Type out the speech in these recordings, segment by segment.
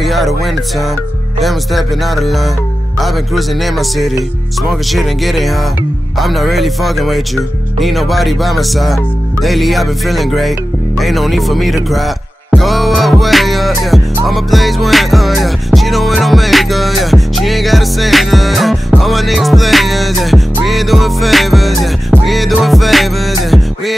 we out of winter time. Then we're stepping out of line. I've been cruising in my city, smoking shit and getting high. I'm not really fucking with you, need nobody by my side. Lately I've been feeling great, ain't no need for me to cry. Go away, way up, yeah. All my plays went, uh, yeah. She don't win no makeup, yeah. She ain't gotta say nothing, yeah. All my niggas players, yeah. We ain't doing favors, yeah. We ain't doing favors, yeah. We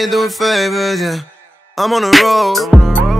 ain't doing favors, yeah. I'm on the road,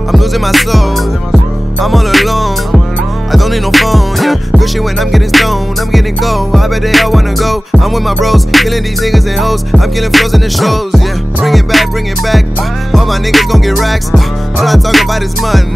I'm losing my soul. I'm all alone. I don't need no phone, yeah. Good shit when I'm getting stoned, I'm getting cold. I bet they all wanna go. I'm with my bros, killing these niggas and hoes. I'm killing flows in the shows, yeah. Bring it back, bring it back. Uh, all my niggas gon' get racks. Uh, all I talk about is money,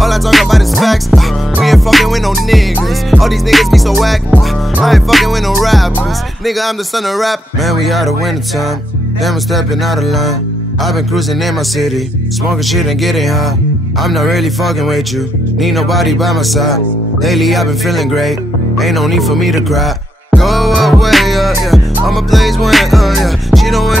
all I talk about is facts. Uh, we ain't fucking with no niggas. All these niggas be so whack. Uh, I ain't fucking with no rappers. Nigga, I'm the son of rap. Man, we out of winter time. Then we're stepping out of line. I've been cruising in my city, smoking shit and getting high. I'm not really fucking with you, need nobody by my side. Lately I've been feeling great, ain't no need for me to cry. Go away, way up, yeah. All my plays went, uh, yeah. She don't wear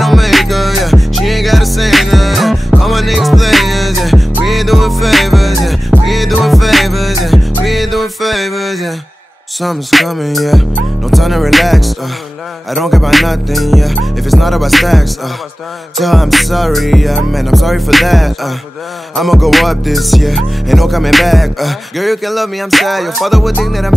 no makeup, yeah. She ain't gotta say nothing, yeah. All my niggas players, yeah. We ain't doing favors, yeah. We ain't doing favors, yeah. We ain't doing favors, yeah. Summer's coming, yeah. No time to relax, uh. I don't care about nothing, yeah. If it's not about stacks, uh. Tell I'm sorry, yeah, man. I'm sorry for that, uh. I'ma go up this year, ain't no coming back, uh. Girl, you can love me, I'm sad. Your father would think that I'm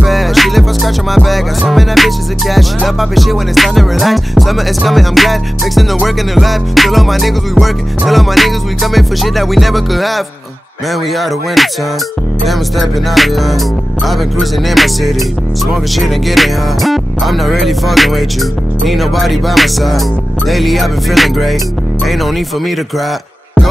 bad. She left a scratch on my back. I saw man, that bitch is a cat. She love popping shit when it's time to relax. Summer is coming, I'm glad. Mixing the work in the lab. Tell all my niggas we working. Tell all my niggas we coming for shit that we never could have. Uh. Man, we out of winter time. Then we're stepping out of line. I've been cruising in my city, smoking shit and getting high. I'm not really fucking with you, need nobody by my side. Lately I've been feeling great, ain't no need for me to cry. Go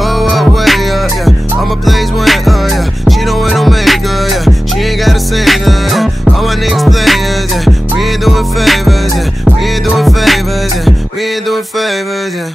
away, way up, yeah. All my plays went, uh, yeah. She don't wear no makeup, yeah. She ain't gotta say nothing, yeah. All my niggas players, yeah. We ain't doing favors, yeah. We ain't doing favors, yeah. We ain't doing favors, yeah.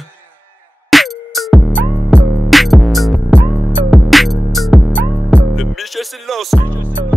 Mistress Lost.